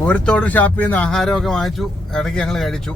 കോരത്തോട് ഷാപ്പിൽ നിന്ന് ആഹാരമൊക്കെ വാങ്ങിച്ചു ഇടയ്ക്ക് ഞങ്ങൾ കഴിച്ചു.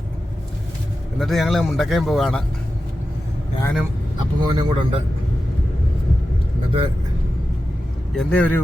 എന്നിട്ട് ഞങ്ങൾ മുണ്ടക്കയം പോവാണ് ഞാനും അപ്പമോനും കൂടെ ഉണ്ട്. എന്നിട്ട് എന്റെ ഒരു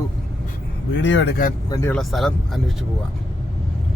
വീഡിയോ എടുക്കാൻ വേണ്ടിയുള്ള സ്ഥലം അന്വേഷിച്ച് പോവാം.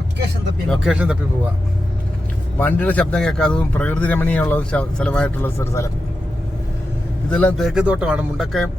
ലൊക്കേഷൻ തപ്പി. ലൊക്കേഷൻ തപ്പി പോവാം. വണ്ടിയുടെ ശബ്ദം കേൾക്കാത്തതും പ്രകൃതി രമണീയമുള്ള സ്ഥലമായിട്ടുള്ള ഒരു സ്ഥലം. ഇതെല്ലാം തേക്ക് തോട്ടമാണ് മുണ്ടക്കയം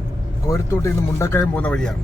കോരിത്തോട്ടിൽ നിന്ന് മുണ്ടക്കയം പോകുന്ന വഴിയാണ്.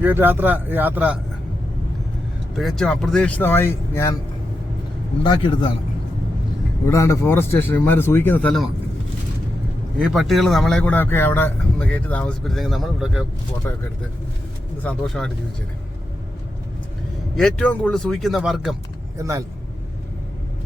ഈ ഒരു യാത്ര യാത്ര തികച്ചും അപ്രതീക്ഷിതമായി ഞാൻ ഉണ്ടാക്കിയെടുത്തതാണ്. ഇവിടാണ്ട് ഫോറസ്റ്റ് സ്റ്റേഷൻ ഇമാര് സൂഹിക്കുന്ന സ്ഥലമാണ് ഈ പട്ടികൾ നമ്മളെ കൂടെ ഒക്കെ അവിടെ ഒന്ന് കയറ്റി താമസിപ്പിച്ചെങ്കിൽ നമ്മൾ ഇവിടെയൊക്കെ ഫോട്ടോ ഒക്കെ എടുത്ത് സന്തോഷമായിട്ട് ജീവിച്ചേനെ. ഏറ്റവും കൂടുതൽ സൂഹിക്കുന്ന വർഗം എന്നാൽ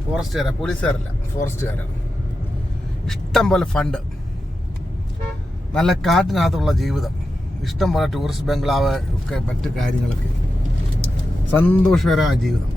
ഫോറസ്റ്റുകാരാണ് പോലീസുകാരല്ല ഫോറസ്റ്റുകാരാണ് ഇഷ്ടം പോലെ ഫണ്ട് നല്ല കാട്ടിനകത്തുള്ള ജീവിതം. ഇഷ്ടം പോലെ ടൂറിസ്റ്റ് ബംഗ്ലാവ് ഒക്കെ മറ്റു കാര്യങ്ങളൊക്കെ. സന്തോഷകരമായ ജീവിതം.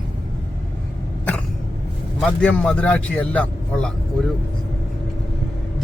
മദ്യം മധുരാക്ഷി എല്ലാം ഉള്ള ഒരു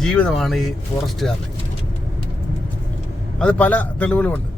ജീവിതമാണ് ഈ ഫോറസ്റ്റുകാരുടെ അത് പല തെളിവുകളുമുണ്ട്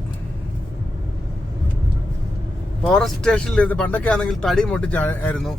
ഫോറസ്റ്റ് സ്റ്റേഷനിൽ ഇരുന്ന് പണ്ടൊക്കെ ആണെങ്കിൽ തടി മുട്ടിച്ചായിരുന്നു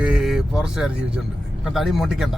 ഈ ഫോറസ്റ്റുകാർ ജീവിച്ചുകൊണ്ട് ഇപ്പം തടി മുട്ടിക്കണ്ട.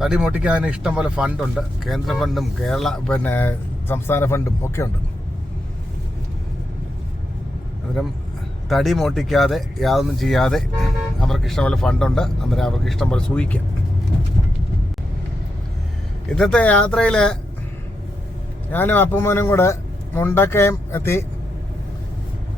തടി മുട്ടിക്കാൻ ഇഷ്ടം പോലെ ഫണ്ടുണ്ട് കേന്ദ്ര ഫണ്ടും കേരള പിന്നെ സംസ്ഥാന ഫണ്ടും ഒക്കെ ഉണ്ട്. അന്നേരം തടി മോട്ടിക്കാതെ യാതൊന്നും ചെയ്യാതെ അവർക്ക് ഇഷ്ടംപോലെ ഫണ്ടുണ്ട്. അന്നേരം അവർക്ക് ഇഷ്ടം പോലെ സൂഹിക്കാം. ഇന്നത്തെ യാത്രയിൽ ഞാനും അപ്പുമോനും കൂടെ മുണ്ടക്കയം എത്തി.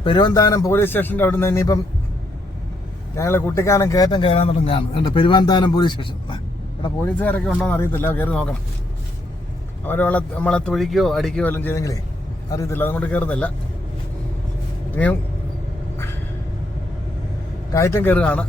പെരുവന്താനം പോലീസ് സ്റ്റേഷന്റെ അവിടെ നിന്ന് ഇനിയിപ്പം ഞങ്ങൾ കുട്ടിക്കാനം കയറ്റം കയറാൻ തുടങ്ങുകയാണ്. എന്റെ പെരുവന്താനം പോലീസ് സ്റ്റേഷൻ. ഇവിടെ പോലീസുകാരൊക്കെ ഉണ്ടോ എന്ന് അറിയത്തില്ല കയറി നോക്കണം. അവർ നമ്മളെ നമ്മളെ തൊഴിക്കുകയോ അടിക്കുകയോ എല്ലാം ചെയ്തെങ്കിലേ അറിയത്തില്ല. അതുകൊണ്ട് കയറുന്നില്ല ഇനിയും കയറ്റം കയറുകയാണ്.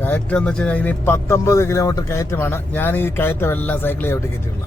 കയറ്റം എന്ന് വെച്ചാൽ ഇനി പത്തൊമ്പത് കിലോമീറ്റർ കയറ്റമാണ്. ഞാൻ ഈ കയറ്റം എല്ലാം സൈക്കിൾ ചവിട്ടി കയറ്റിയുള്ള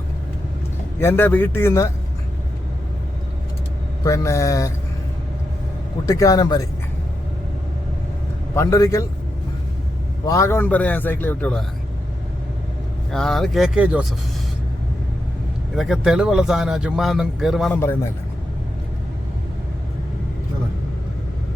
എന്റെ വീട്ടിൽ നിന്ന് പിന്നെ കുട്ടിക്കാനം വരെ. പണ്ടൊരിക്കൽ വാഗമൺ വരെ ഞാൻ സൈക്കിൾ ചവിട്ടിയുള്ളതാണ് അത് കെ കെ ജോസഫ്. ഇതൊക്കെ തെളിവുള്ള സാധനമാണ് ചുമ്മാ കയറുവാണം പറയുന്നതല്ല.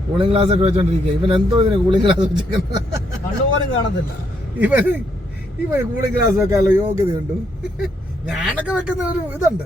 കൂളിംഗ് ഗ്ലാസ് ഒക്കെ വെച്ചോണ്ടിരിക്കുക ഇവൻ എന്തോ ഇതിന് കൂളിംഗ് ഗ്ലാസ് വെച്ചേക്കുന്നത് കാണത്തില്ല. ഇവന് ഇവൻ കൂളിംഗ് ഗ്ലാസ് വെക്കാനുള്ള യോഗ്യതയുണ്ട്? ഞാനൊക്കെ വെക്കുന്ന ഒരു ഇതുണ്ട്.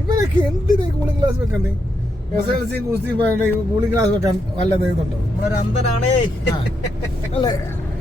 ഇവനൊക്കെ എന്തിനാ കൂളിംഗ് ഗ്ലാസ് വെക്കണ്ടേ എസ് എൽ സി കുസ്തി കൂളിംഗ് ഗ്ലാസ് വെക്കാൻ വല്ല ഇതുണ്ടോ. അല്ല?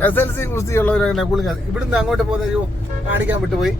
എസ് എൽ സി കുസ്തി ഉള്ളവരെ കൂളിംഗ് ഇവിടുന്ന് അങ്ങോട്ട് പോകുന്ന അയ്യോ കാണിക്കാൻ വിട്ടുപോയി.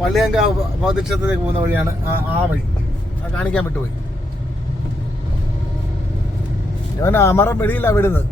പള്ളിയങ്കാവ് ഭൗതിക്ഷത്തിലേക്ക് പോകുന്ന വഴിയാണ് ആ വഴി. ആ കാണിക്കാൻ വിട്ടുപോയി. ഞാൻ അമറം വെളിയിലാണ് വിടുന്നത്.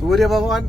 സൂര്യഭഗവാൻ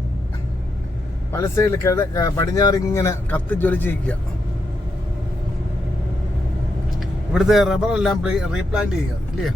പലസയിൽ കിഴ പടിഞ്ഞാറിങ്ങനെ കത്തി ജ്വലിച്ചിരിക്കുക. ഇവിടുത്തെ റബ്ബറെല്ലാം റീപ്ലാന്റ് ചെയ്യുക ഇല്ലേ?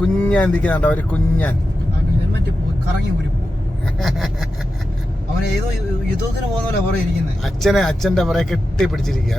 കുഞ്ഞാൻ ഇരിക്കുന്നുണ്ടോ ഒരു കുഞ്ഞാൻ. അവൻ ഏതോ യുദ്ധത്തിന് പോകുന്ന പോലെ പുറകെ ഇരിക്കുന്നത് അച്ഛനെ അച്ഛന്റെ പുറകെ കെട്ടി പിടിച്ചിരിക്കുക.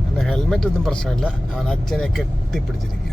അവന്റെ ഹെൽമെറ്റ് ഒന്നും പ്രശ്നമില്ല അവൻ അച്ഛനെ കെട്ടി പിടിച്ചിരിക്കുക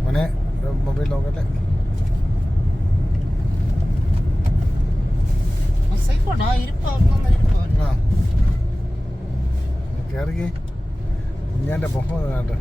അവനെ മൊബൈൽ നോക്കട്ടെ. സേഫാണ് ആ ഇരിപ്പ് ഇരിപ്പ് ആ. കുഞ്ഞാന്റെ മുഖം കണ്ടോ?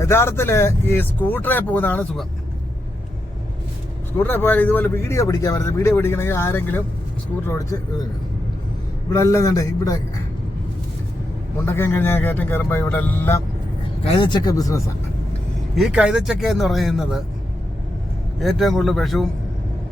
യഥാർത്ഥത്തിൽ ഈ സ്കൂട്ടറെ പോകുന്നതാണ് സുഖം. സ്കൂട്ടറെ പോയാൽ ഇതുപോലെ വീഡിയോ പിടിക്കാൻ പറ്റില്ല. വീഡിയോ പിടിക്കണമെങ്കിൽ ആരെങ്കിലും സ്കൂട്ടർ ഓടിച്ച് ഇവിടെ എല്ലാം ഇവിടെ മുണ്ടക്കയം കഴിഞ്ഞാൽ കയറ്റം കയറുമ്പോൾ ഇവിടെ എല്ലാം കൈതച്ചക്ക ബിസിനസ്സാണ് ഈ കൈതച്ചക്ക എന്ന് പറയുന്നത് ഏറ്റവും കൂടുതൽ വിഷവും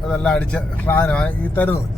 അതെല്ലാം അടിച്ച സാധനമാണ് ഈ തരുന്നത്.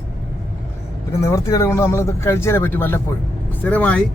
പിന്നെ നിവൃത്തിയുടെ കൊണ്ട് നമ്മളിത് കഴിച്ചാലേ പറ്റും വല്ലപ്പോഴും. സ്ഥിരമായി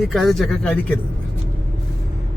ഈ കൈതച്ചക്ക കഴിക്കരുത്.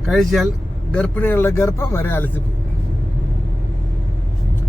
കഴിച്ചാൽ ഗർഭിണികളുടെ ഗർഭം വരെ അലസിപ്പോകും.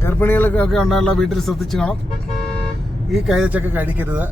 ഗർഭിണികൾക്കൊക്കെ ഉണ്ടായുള്ള വീട്ടിൽ ശ്രദ്ധിച്ചു കാണാം. ഈ കൈതച്ചൊക്കെ കഴിക്കരുത്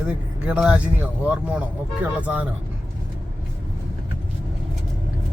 ഇത് കീടനാശിനിയോ ഹോർമോണോ ഒക്കെയുള്ള സാധനമാണ്.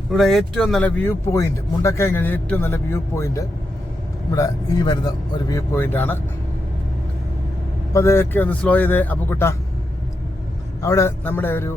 ഇവിടെ ഏറ്റവും നല്ല വ്യൂ പോയിന്റ് മുണ്ടക്കയം കഴിഞ്ഞ ഏറ്റവും നല്ല വ്യൂ പോയിന്റ് ഇവിടെ ഈ വരുന്ന ഒരു വ്യൂ പോയിന്റ് ആണ് അപ്പൊ അതൊക്കെ ഒന്ന് സ്ലോ ചെയ്തേ അപ്പുക്കുട്ട. അവിടെ നമ്മുടെ ഒരു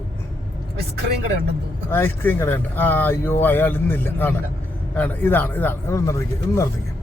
ഐസ്ക്രീം കടയുണ്ട് ഐസ്ക്രീം കടയുണ്ട്. ആ അയ്യോ അയാൾ ഇന്നില്ല. ആണ്. ആണ്. ഇതാണ് ഇതാണ്. ഒന്ന് നിർത്തിക്കുക ഒന്ന് നിർത്തിക്കുക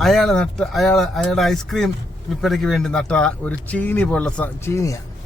അയാൾ നട്ട അയാൾ അയാളുടെ ഐസ്ക്രീം വിൽപ്പനയ്ക്ക് വേണ്ടി നട്ട ഒരു ചീനി പോലുള്ള ചീനിയാണ്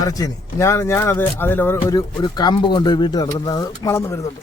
അരച്ചീനി. ഞാൻ ഞാനത് അതിൽ ഒരു- ഒരു കമ്പ് കൊണ്ട് വീട്ടിൽ നടത്തുന്നത് മറന്നു വളർന്നു വരുന്നുണ്ട്.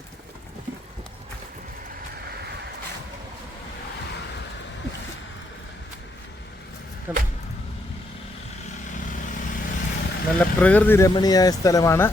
നല്ല പ്രകൃതി രമണീയായ സ്ഥലമാണ്.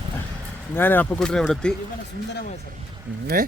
ഞാൻ അപ്പക്കുട്ടിനെ ഇവിടെ എത്തി. സുന്ദരമായ സ്ഥലം. ഏ?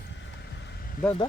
എന്താ എന്താ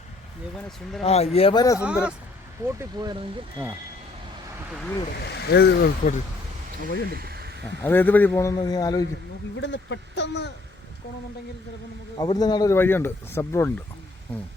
ആ യവന സുന്ദരം പോയായിരുന്നെങ്കിൽ ഏത് കോട്ടി വഴിയുണ്ട് അത് ഏത് വഴി പോകണമെന്ന് നീ ആലോചിക്കും. നമുക്ക് ഇവിടെ പെട്ടെന്ന് പോകണമെന്നുണ്ടെങ്കിൽ ചിലപ്പോൾ നമുക്ക് അവിടുന്ന് കാണാൻ ഒരു വഴിയുണ്ട് സബ് റോഡുണ്ട്. ഉണ്ട്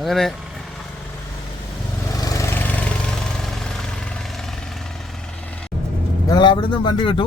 അങ്ങനെ. ഞങ്ങൾ അവിടുന്ന് വണ്ടി വിട്ടു.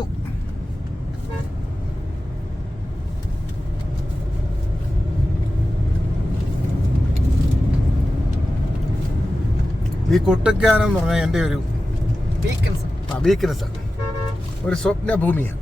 ഈ കുട്ടക്കാനം എന്ന് പറഞ്ഞാൽ എന്റെ ഒരു വീക്ക്നെസ്സാണ് ആ വീക്ക്നെസ് ഒരു സ്വപ്ന ഭൂമിയാണ്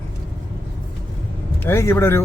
എനിക്കിവിടെ ഒരു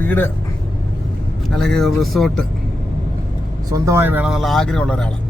വീട് അല്ലെങ്കിൽ ഒരു റിസോർട്ട് സ്വന്തമായി വേണമെന്നുള്ള ആഗ്രഹമുള്ള ഒരാളാണ്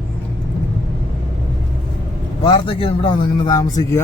വാർത്തയ്ക്ക് ഇവിടെ വന്ന് ഇങ്ങനെ താമസിക്കുക.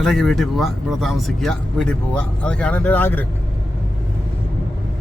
ഇടയ്ക്ക് വീട്ടിൽ പോവുക ഇവിടെ താമസിക്കുക വീട്ടിൽ പോവുക. അതൊക്കെയാണ് എന്റെ ഒരു ആഗ്രഹം.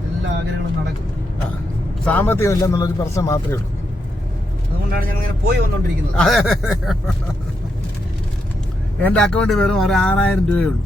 എല്ലാ ആഗ്രഹങ്ങളും നടക്കും. ആ സാമ്പത്തികം ഇല്ല എന്നുള്ളൊരു പ്രശ്നം മാത്രമേ ഉള്ളൂ. അതുകൊണ്ടാണ് ഞങ്ങൾ ഇങ്ങനെ പോയി വന്നോണ്ടിരിക്കുന്നത്. എന്റെ അക്കൗണ്ടിൽ വെറും ഒരു ആറായിരം രൂപയേ ഉള്ളൂ.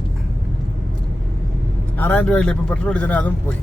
ആറായിരം രൂപയില്ല ഇപ്പം പെട്രോൾ അടിച്ചാൽ അതും പോയി.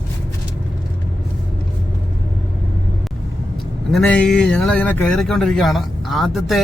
അങ്ങനെ ഈ ഞങ്ങൾ ഇങ്ങനെ കയറിക്കൊണ്ടിരിക്കുകയാണ് ആദ്യത്തെ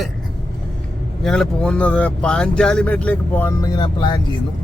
ഞങ്ങൾ പോകുന്നത് പാഞ്ചാലിമേട്ടിലേക്ക് പോകാൻ ഇങ്ങനെ പ്ലാൻ ചെയ്യുന്നു.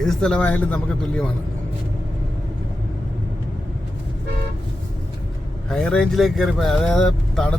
ഏത് സ്ഥലമായാലും നമുക്ക് തുല്യമാണ്. ഹൈ റേഞ്ചിലേക്ക് കയറി അതായത് തണു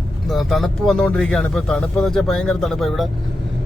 തണുപ്പ് വന്നുകൊണ്ടിരിക്കുകയാണ്. ഇപ്പൊ തണുപ്പ് എന്ന് വെച്ചാൽ ഭയങ്കര തണുപ്പ് ഇവിടെ.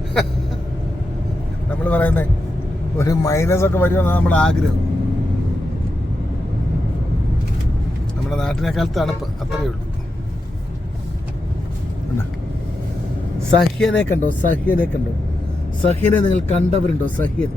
നമ്മൾ പറയുന്നേ ഒരു മൈനസ് ഒക്കെ വരുമെന്നാണ് നമ്മുടെ ആഗ്രഹം. നമ്മുടെ നാട്ടിനേക്കാൾ തണുപ്പ് അത്രയേ ഉള്ളൂ? സഹ്യനെ കണ്ടോ? സഹ്യനെ കണ്ടോ? സഹ്യനെ നിങ്ങൾ കണ്ടവരുണ്ടോ? സഹ്യൻ.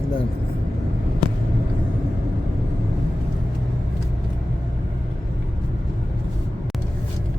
എന്താണ്?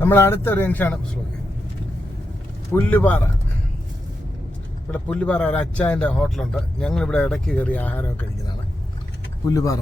നമ്മൾ അടുത്ത ജംഗ്ഷനാണ് സ്ലോഗൻ പുല്ലുപാറ. ഇവിടെ പുല്ലുപാറ ഒരു അച്ചായന്റെ ഹോട്ടലുണ്ട്. ഞങ്ങൾ ഇവിടെ ഇടയ്ക്ക് കയറി ആഹാരമൊക്കെ കഴിക്കുന്നതാണ്. പുല്ലുപാറ.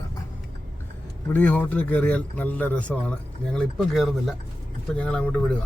ഇവിടെ ഈ ഹോട്ടലിൽ കയറിയാൽ നല്ല രസമാണ്. ഞങ്ങൾ ഇപ്പം കയറുന്നില്ല. ഇപ്പം ഞങ്ങൾ അങ്ങോട്ട് വിടുക.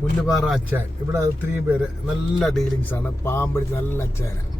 പുല്ലുപാറ അച്ചായൻ. ഇവിടെ ഒത്തിരിയും പേര് നല്ല ഡീലിങ്സ് ആണ്. പാമ്പടിച്ച് നല്ല അച്ചായനാണ്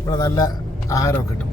ഇവിടെ നല്ല ആഹാരമൊക്കെ കിട്ടും.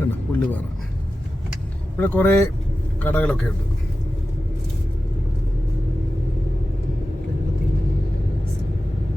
കണ്ടോ? പുല്ലുപാറ. ഇവിടെ കുറേ കടകളൊക്കെ ഉണ്ട്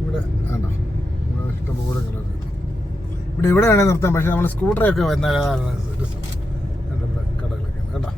ഇവിടെ ആണോ ഇവിടെ ഇഷ്ടംപോലെ കടകളൊക്കെ ഉണ്ട്. ഇവിടെ ഇവിടെ വേണേൽ നിർത്താം പക്ഷെ നമ്മൾ സ്കൂട്ടറൊക്കെ വന്നാൽ അതാണ് രസം. കണ്ടോ ഇവിടെ കടകളൊക്കെ കേട്ടോ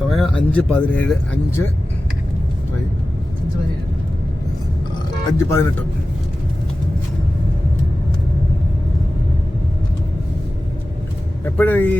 സമയം അഞ്ച് പതിനേഴ് അഞ്ച്. അഞ്ച് പതിനെട്ട്. എപ്പോഴും ഈ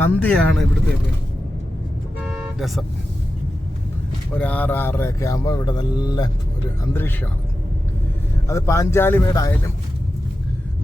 സന്ധ്യയാണ് ഇവിടുത്തെ രസം. ഒരു ആറ് ആറരയൊക്കെ ആകുമ്പോൾ ഇവിടെ നല്ല ഒരു അന്തരീക്ഷമാണ്. അത് പാഞ്ചാലിമേടായാലും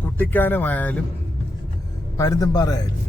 കുട്ടിക്കാനമായാലും പരുന്തുംപാറയായാലും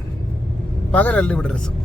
പകലല്ല ഇവിടെ രസം.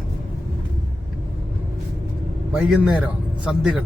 വൈകുന്നേരമാണ് സന്ധികൾ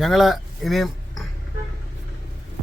ഞങ്ങൾ ഇനിയും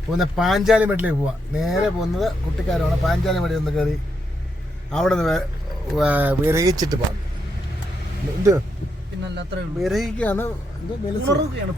പോകുന്ന പാഞ്ചാലിമേട്ടിലേക്ക് പോവാം. നേരെ പോകുന്നത് കുട്ടിക്കാരമാണ് പാഞ്ചാലിമേടി ഒന്ന് കയറി അവിടെ നിന്ന് വിരയിച്ചിട്ട് പോകാം എന്ത് പിന്നെ കുറെ കേട്ടോ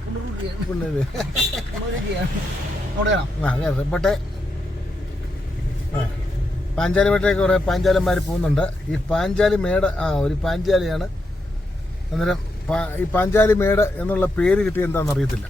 കുറേ പാഞ്ചാലന്മാർ പോകുന്നുണ്ട്. ഈ പാഞ്ചാലി മേട ആ ഒരു പാഞ്ചാലിയാണ്. അന്നേരം ഈ പാഞ്ചാലി മേട് എന്നുള്ള പേര് കിട്ടിയ എന്താണെന്ന് അറിയത്തില്ല.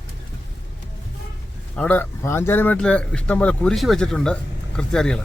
അവിടെ പാഞ്ചാലിമേട്ടിൽ ഇഷ്ടംപോലെ കുരിശ് വെച്ചിട്ടുണ്ട് ക്രിസ്ത്യാനികൾ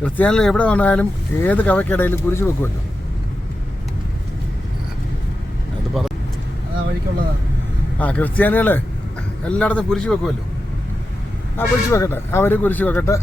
ക്രിസ്ത്യാനികൾ എവിടെ വന്നാലും ഏത് കവയ്ക്കിടയിൽ കുരിശ് വെക്കുമല്ലോ അത് പറ അത് ആ ആ ക്രിസ്ത്യാനികളെ എല്ലായിടത്തും കുരിശ് വെക്കുമല്ലോ. ആ കുരിശ് വെക്കട്ടെ. അവർ കുരിശ് വെക്കട്ടെ.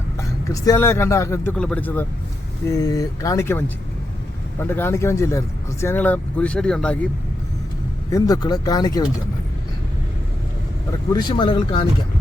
ക്രിസ്ത്യാനികളെ കണ്ട ആ ഹിന്ദുക്കൾ പഠിച്ചത് ഈ കാണിക്കവഞ്ചി. പണ്ട് കാണിക്കവഞ്ചി ഇല്ലായിരുന്നു. ക്രിസ്ത്യാനികളെ കുരിശടി ഉണ്ടാക്കി ഹിന്ദുക്കൾ കാണിക്കവഞ്ചി ഉണ്ടാക്കി. അവരുടെ കുരിശ് മലകൾ കാണിക്കാം.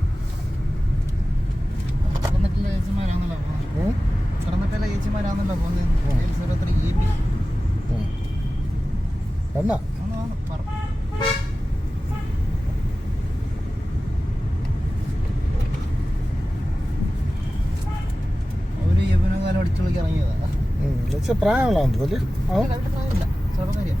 ആ. പ്രായമുള്ള പ്രായമില്ല ചെറുതാര്യം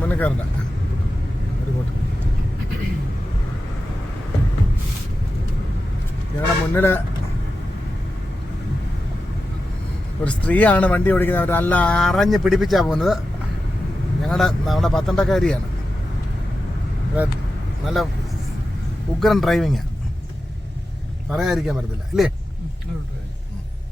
മുന്നേ കയറണ്ട ഒരു കോട്ട് മുന്നിൽ ഒരു സ്ത്രീയാണ് വണ്ടി ഓടിക്കുന്നത്. അവർ നല്ല അറഞ്ഞ് പിടിപ്പിച്ചാ പോകുന്നത്. ഞങ്ങളുടെ നമ്മുടെ പത്തണ്ടക്കാരിയാണ് നല്ല ഉഗ്രൻ ഡ്രൈവിങ് പറയാതിരിക്കാൻ പറ്റത്തില്ല ഇല്ലേ?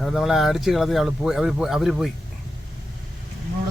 അവർ നമ്മളെ അടിച്ച് കളത്തി അവൾ പോയി അവർ പോയി അവർ പോയി.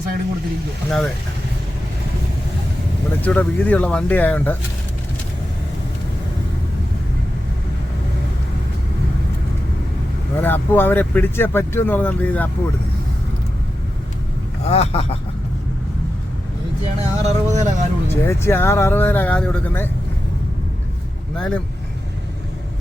സൈഡും കൊടുത്തിരിക്കും അല്ലാതെ ഇച്ചിരി വീതിയുള്ള വണ്ടി ആയതുകൊണ്ട് അതുപോലെ അപ്പു അവരെ പിടിച്ചേ പറ്റൂ എന്ന് പറഞ്ഞ രീതിയിൽ അപ്പു വിടുന്നു കൊടുക്കുന്നത്. ചേച്ചി ആറ് അറുപതിലാ കാലം കൊടുക്കുന്നേ. എന്നാലും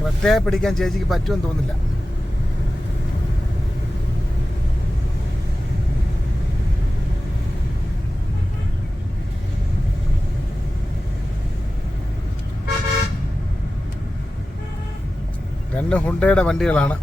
കൃത്യമായി പിടിക്കാൻ ചേച്ചിക്ക് പറ്റുമെന്ന് തോന്നുന്നില്ല. രണ്ട് ഹുണ്ടയുടെ വണ്ടികളാണ്.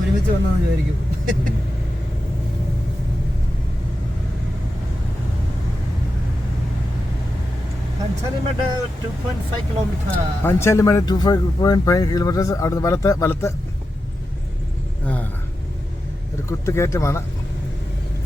ഒരുമിച്ച് വന്നെന്ന് വിചാരിക്കും. പഞ്ചാലിമേട്ട് ടു പോയിന്റ് ഫൈവ് കിലോമീറ്റർ അഞ്ചാലിമേട് ടു പോയിന്റ് ഫൈവ് കിലോമീറ്റേഴ്സ് അവിടുന്ന് വലത്ത് വലത്ത്. ഒരു കുത്തുകയറ്റമാണ്.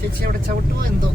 ചേച്ചി അവിടെ ചവിട്ടുമോ എന്തോ?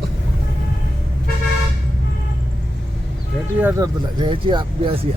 ചേച്ചി ചേട്ടത്തില്ല ചേച്ചി അഭ്യാസിയ.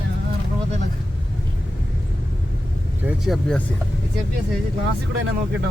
ചേച്ചി അഭ്യാസിയ. ചേച്ചി അഭ്യാസം ചേച്ചി ക്ലാസ്സിൽ കൂടെ എന്നെ നോക്കിയിട്ടാ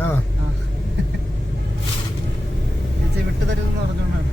ആ. ആ. ചേച്ചി വിട്ടു തരുമെന്ന് പറഞ്ഞോണ്ടാണ്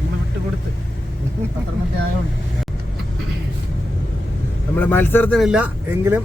നമ്മൾ വിട്ടുകൊടുത്ത് മറ്റേ ആയോണ്ട്. നമ്മൾ മത്സരത്തിനില്ല എങ്കിലും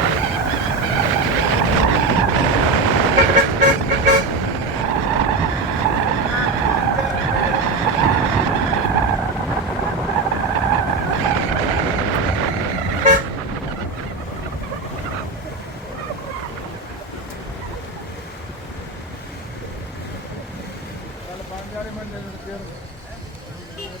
Thank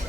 you.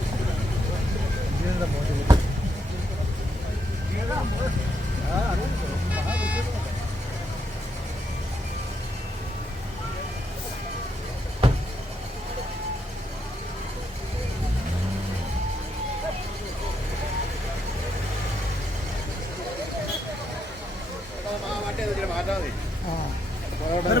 ഒരു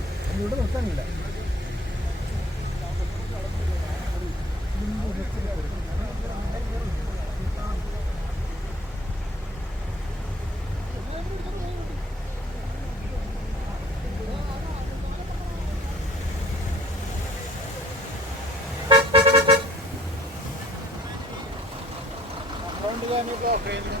ഗ്രൗണ്ട് തന്നെ ബ്ലോക്ക് ചെയ്യുന്നു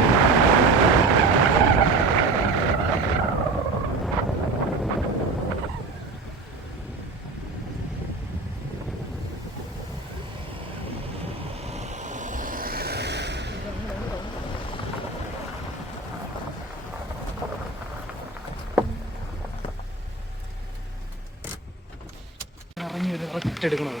ഇറങ്ങി ഒരു ഒറ്റ എടുക്കണത്.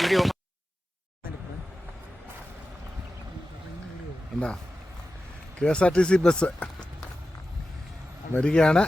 വീഡിയോ എന്താ? K S R T C bus വരികയാണ്.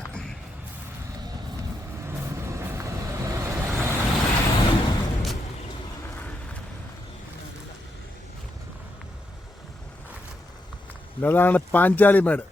ഇതാണ് പാഞ്ചാലിമേട്